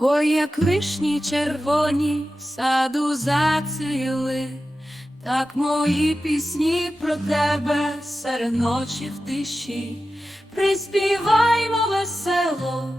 Ой, як вишні червоні саду зацвіли, так мої пісні про тебе серед ночі в тиші, приспіваймо весело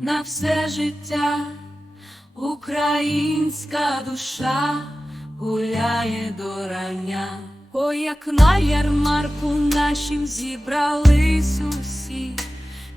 на все життя, українська душа гуляє до рання. Ой, як на ярмарку нашім зібрались усі,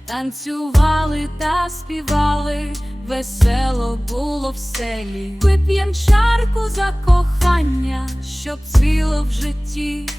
танцювали та співали, весело було в селі. Вип'єм чарку за кохання, щоб цвіло в житті,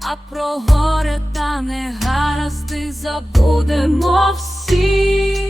а про горе та негаразди забудемо всі.